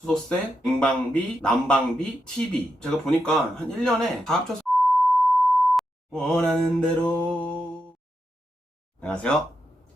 수도세, 냉방비, 난방비, TV. 제가 보니까 한 1년에 다 합쳐서 원하는 대로. 안녕하세요.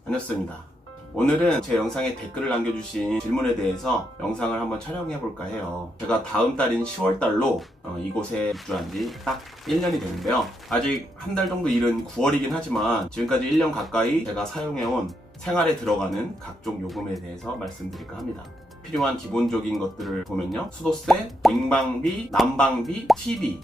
안녕습니다. 오늘은 제 영상에 댓글을 남겨주신 질문에 대해서 영상을 한번 촬영해 볼까 해요. 제가 다음 달인 10월 달로 어, 이곳에 입주한 지 딱 1년이 되는데요. 아직 한 달 정도 일은 9월이긴 하지만 지금까지 1년 가까이 제가 사용해온 생활에 들어가는 각종 요금에 대해서 말씀드릴까 합니다. 필요한 기본적인 것들을 보면요. 수도세, 냉방비, 난방비, TV,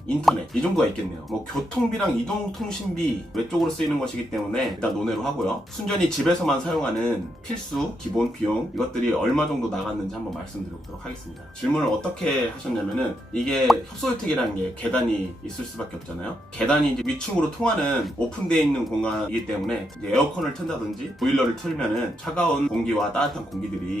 인터넷 이 정도가 있겠네요. 뭐 교통비랑 이동통신비 외쪽으로 쓰이는 것이기 때문에 일단 논외로 하고요. 순전히 집에서만 사용하는 필수 기본 비용 이것들이 얼마 정도 나갔는지 한번 말씀드려보도록 하겠습니다. 질문을 어떻게 하셨냐면은 이게 협소주택이라는 게 계단이 있을 수밖에 없잖아요. 계단이 이제 위층으로 통하는 오픈되어 있는 공간이기 때문에 에어컨을 튼다든지 보일러를 틀면은 차가운 공기와 따뜻한 공기들이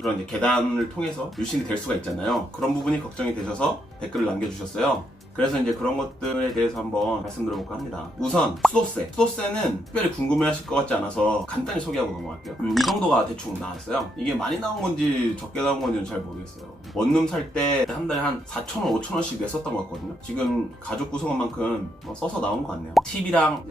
그런 계단을 통해 서 유신이 될 수가 있잖아요. 그런 부분이 걱정이 되셔서 댓글을 남겨주셨어요. 그래서 이제 그런 것들에 대해서 한번 말씀드려볼까 합니다. 우선 수도세. 수도세는 특별히 궁금해하실 것 같지 않아서 간단히 소개하고 넘어갈게요. 음, 이 정도가 대충 나왔어요. 이게 많이 나온 건지 적게 나온 건지는 잘 모르겠어요. 원룸 살 때 한 달에 한 4,000원, 5,000원씩 냈었던 것 같거든요. 지금 가족 구성원 만큼 뭐 써서 나온 것 같네요. TV랑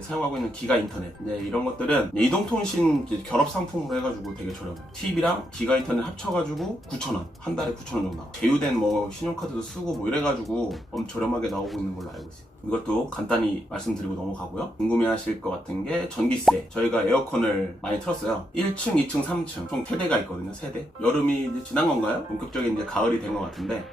사용하고 있는 기가 인터넷. 이제 이런 것들은 이동통신 결합 상품으로 해가지고 되게 저렴해요. TV랑 기가 인터넷 합쳐가지고 9,000원. 한 달에 9,000원 정도 나와. 제휴된 뭐 신용카드도 쓰고 뭐 이래가지고 엄청 저렴하게 나 오고 있는 걸로 알고 있어요. 이것도 간단히 말씀드리고 넘어가고요. 궁금해하실 것 같은 게 전기세. 저희가 에어컨을 많이 틀었어요. 1층, 2층, 3층 총 세대가 있거든요. 세대. 여름이 이제 지난 건가요? 본격적인 이제 가을이 된 것 같은데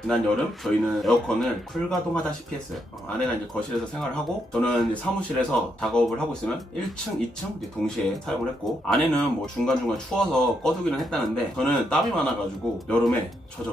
지난 여름 저희는 에어컨을 풀가동하다시피 했어요. 어, 아내가 이제 거실에서 생활을 하고 저는 사무실에서 작업을 하고 있으면 1층, 2층 이제 동시에 사용을 했고 아내는 뭐 중간중간 추워서 꺼두기는 했다는데 저는 땀이 많아가지고 여름에 젖어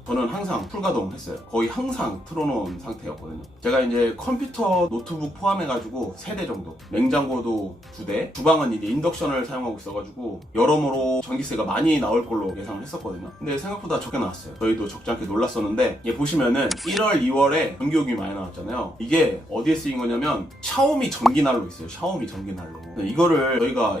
저는 항상 풀가동 했어요. 거의 항상 틀어놓은 상태였거든요. 제가 이제 컴퓨터, 노트북 포함해가지고 3대 정도. 냉장고도 2대. 주방은 이제 인덕션을 사용하고 있어가지고 여러모로 전기세가 많이 나올 걸로 예상을 했었거든요. 근데 생각보다 적게 나왔어요. 저희도 적지 않게 놀랐었는데 얘 보시면은 1월, 2월에 전기요금이 많이 나왔잖아요. 이게 어디에 쓰인 거냐면 샤오미 전기난로 있어요. 샤오미 전기난로. 이거를 저희가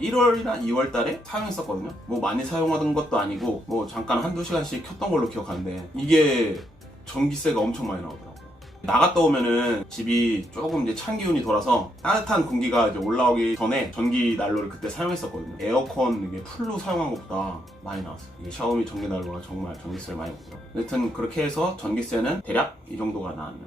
1월이나 2월 달에 사용했었거든요. 뭐 많이 사용하던 것도 아니고 뭐 잠깐 한두 시간씩 켰던 걸로 기억하는데 이게 전기세가 엄청 많이 나오더라고요. 나갔다 오면은 집이 조금 이제 찬 기운이 돌아서 따뜻한 공기가 이제 올라오기 전에 전기 난로를 그때 사용했었거든요. 에어컨 이게 풀로 사용한 것보다 많이 나왔어요. 이게 샤오미 전기 난로가 정말 전기세를 많이 먹더라고요. 여튼 그렇게 해서 전기세는 대략 이 정도가 나왔네요.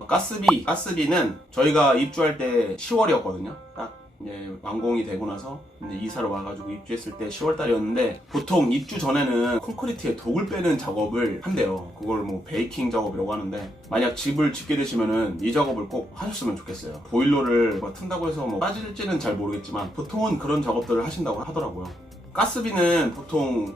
가스비, 가스비는 저희가 입주할 때 10월이었거든요. 딱 이제 완공이 되고 나서 이제 이사를 와가지고 입주했을 때 10월 달이었는데 보통 입주 전에는 콘크리트에 독을 빼는 작업을 한대요. 그걸 뭐 베이킹 작업이라고 하는데 만약 집을 짓게 되시면은 이 작업을 꼭 하셨으면 좋겠어요. 보일러를 뭐 튼다고 해서 뭐 빠질지는 잘 모르겠지만 보통은 그런 작업들을 하신다고 하더라고요. 가스비는 보통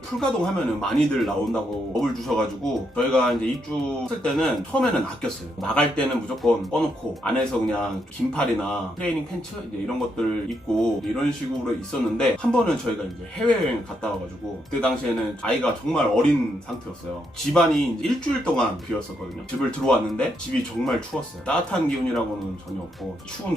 풀가동 하면은 많이들 나온다고 법을 주셔가지고 저희가 이제 입주했을 때는 처음에는 아꼈어요. 나갈 때는 무조건 꺼놓고 안에서 그냥 긴팔이나 트레이닝 팬츠 이런 것들 입고 이런 식으로 있었는데 한 번은 저희가 이제 해외여행을 갔다 와가지고 그때 당시에는 아이가 정말 어린 상태였어요. 집안이 일주일 동안 비었었거든요. 집을 들어왔는데 집이 정말 추웠어요. 따뜻한 기운이라고는 전혀 없고 추운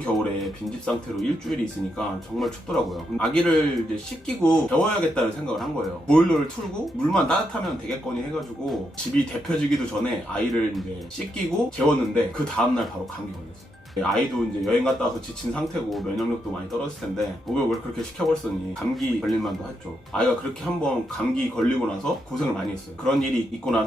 겨울에 빈집 상태로 일주일이 있으니까 정말 춥더라고요. 아기를 이제 씻기고 배워야 겠다는 생각을 한 거예요. 보일러를 틀고 물만 따뜻하면 되겠거니 해가지고 집이 데펴지기도 전에 아이를 이제 씻기고 재웠는데 그 다음날 바로 감기 걸렸어요. 아이도 이제 여행 갔다 와서 지친 상태고 면역력도 많이 떨어졌을 텐데 목욕을 그렇게 시켜버렸으니 감기 걸릴 만도 했죠. 아이가 그렇게 한번 감기 걸리고 나서 고생을 많이 했어요. 그런 일이 있고 난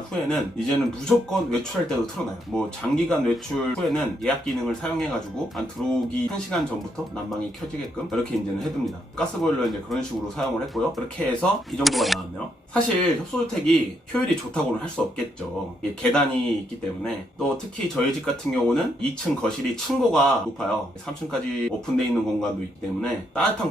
후에는 이제는 무조건 외출할 때도 틀어놔요. 뭐 장기간 외출 후에는 예약 기능을 사용해가지고 한 들어오기 1시간 전부터 난방이 켜지게끔 이렇게 이제는 해둡니다. 가스보일러 이제 그런 식으로 사용을 했고요. 그렇게 해서 이 정도가 나왔네요. 사실 협소주택이 효율이 좋다고는 할 수 없겠죠. 계단이 있기 때문에 또 특히 저희 집 같은 경우는 2층 거실이 층 고가 높아요. 3층까지 오픈되어 있는 공간도 있기 때문에 따뜻한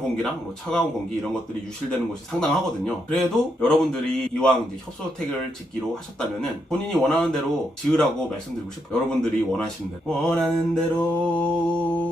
공기랑 뭐 차가운 공기 이런 것들이 유실되는 곳이 상당하거든요. 그래도 여러분들이 이왕 이제 협소주택을 짓기로 하셨다면은 본인이 원하는 대로 지으라고 말씀드리고 싶어요. 여러분들이 원하시는 대로 원하는 대로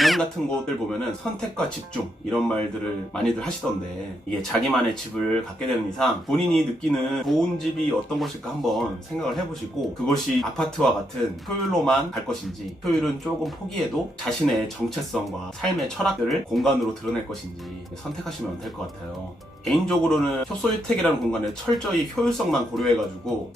강연 같은 곳들 보면은 선택과 집중 이런 말들을 많이들 하시던데 이게 자기만의 집을 갖게 되는 이상 본인이 느끼는 좋은 집이 어떤 것일까 한번 생각을 해보시고 그것이 아파트와 같은 효율로만 갈 것인지 효율은 조금 포기해도 자신의 정체성과 삶의 철학들을 공간으로 드러낼 것인지 선택하시면 될 것 같아요. 개인적으로는 효소유택이라는 공간에 철저히 효율성만 고려해가지고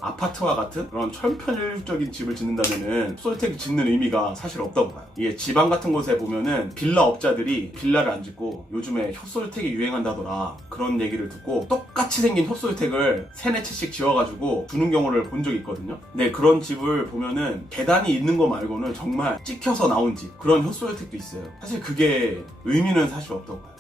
아파트와 같은 그런 천편일률적인 집을 짓는다면은 효소유택이 짓는 의미가 사실 없다고 봐요. 이게 지방 같은 곳에 보면 은 빌라 업자들이 빌라를 안 짓고 요즘에 효소유택이 유행한다더라 그런 얘기를 듣고 똑같이 생긴 효소유택을 세네 채씩 지어가지고 주는 경우를 본 적이 있거든요. 근데 그런 집을 보면은 계단이 있는 거 말고는 정말 찍혀서 나온 집 그런 효소유택도 있어요. 사실 그게 의미는 사실 없다고 봐요.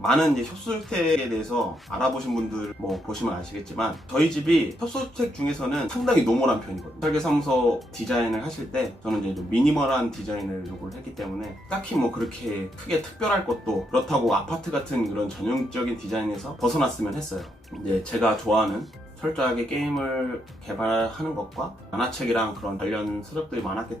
많은 이제 협소주택에 대해서 알아보신 분들 뭐 보시면 아시겠지만 저희 집이 협소주택 중에서는 상당히 노멀한 편이거든요. 설계사무소 디자인을 하실 때 저는 이제 좀 미니멀한 디자인을 요구를 했기 때문에 딱히 뭐 그렇게 크게 특별할 것도 그렇다고 아파트 같은 그런 전형적인 디자인에서 벗어났으면 했어요. 이제 제가 좋아하는 철저하게 게임을 개발하는 것과 만화책이랑 그런 관련 서적들이 많았기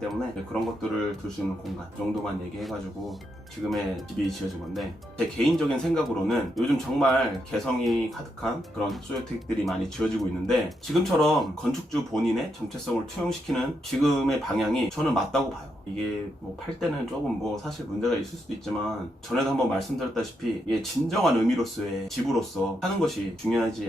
때문에 그런 것들을 둘 수 있는 공간 이 정도만 얘기해가지고 지금의 집이 지어진 건데 제 개인적인 생각으로는 요즘 정말 개성이 가득한 그런 흡수주택들이 많이 지어지고 있는데 지금처럼 건축주 본인의 정체성을 투영시키는 지금의 방향이 저는 맞다고 봐요. 이게 뭐 팔 때는 조금 뭐 사실 문제가 있을 수도 있지만 전에도 한번 말씀드렸다시피 이게 진정한 의미로서의 집으로서 사는 것이 중요하지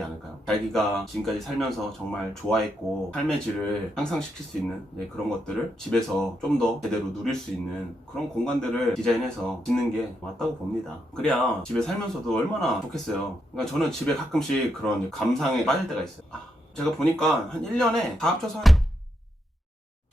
않을까요? 자기가 지금까지 살면서 정말 좋아했고 삶의 질을 향상시킬 수 있는 그런 것들을 집에서 좀 더 제대로 누릴 수 있는 그런 공간들을 디자인해서 짓는 게 맞다고 봅니다. 그래야 집에 살면서도 얼마나 좋겠어요. 그러니까 저는 집에 가끔씩 그런 감상에 빠질 때가 있어요. 아, 제가 보니까 한 1년에 다 합쳐서 한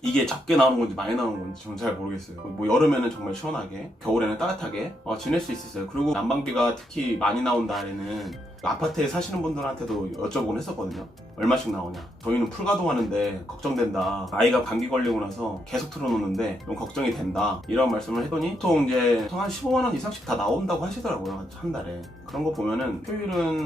이게 적게 나오는 건지 많이 나오는 건지 저는 잘 모르겠어요. 뭐 여름에는 정말 시원하게, 겨울에는 따뜻하게 어, 지낼 수 있었어요. 그리고 난방비가 특히 많이 나온 달에는 아파트에 사시는 분들한테도 여쭤보곤 했었거든요. 얼마씩 나오냐. 저희는 풀가동 하는데 걱정된다. 아이가 감기 걸리고 나서 계속 틀어놓는데 좀 걱정이 된다. 이런 말씀을 했더니 보통 이제 한 15만원 이상씩 다 나온다고 하시더라고요. 한 달에. 그런 거 보면은 효율은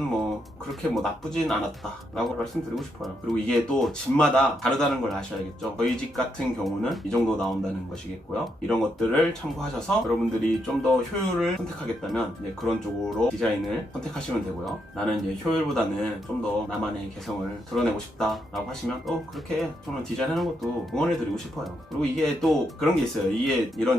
뭐 그렇게 뭐 나쁘진 않았다. 라고 말씀드리고 싶어요. 그리고 이게 또 집마다 다르다는 걸 아셔야겠죠. 저희 집 같은 경우는 이 정도 나온다는 것이겠고요. 이런 것들을 참고하셔서 여러분들이 좀 더 효율을 선택하겠다면 이제 그런 쪽으로 디자인을 선택하시면 되고요. 나는 이제 효율보다는 좀 더 나만의 개성을 드러내고 싶다라고 하시면 또 그렇게 저는 디자인하는 것도 응원해드리고 싶어요. 그리고 이게 또 그런 게 있어요. 이게 이런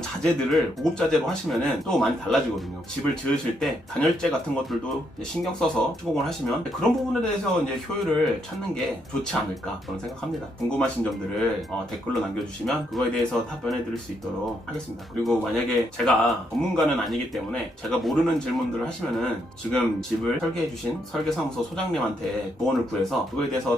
자재들을 고급 자재로 하시면은 또 많이 달라지거든요. 집을 지으실 때 단열재 같은 것들도 이제 신경 써서 시공을 하시면 그런 부분에 대해서 이제 효율을 찾는 게 좋지 않을까 저는 생각합니다. 궁금하신 점들을 어, 댓글로 남겨주시면 그거에 대해서 답변해 드릴 수 있도록 하겠습니다. 그리고 만약에 제가 전문가는 아니기 때문에 제가 모르는 질문들을 하시면은 지금 집을 설계해 주신 설계사무소 소장님한테 조언을 구해서 그거에 대해서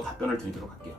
답변을 드리도록 할게요.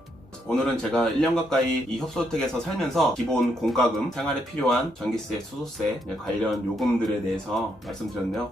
오늘은 제가 1년 가까이 이 협소주택에서 살면서 기본 공과금, 생활에 필요한 전기세, 수도세 관련 요금들에 대해서 말씀드렸는데요.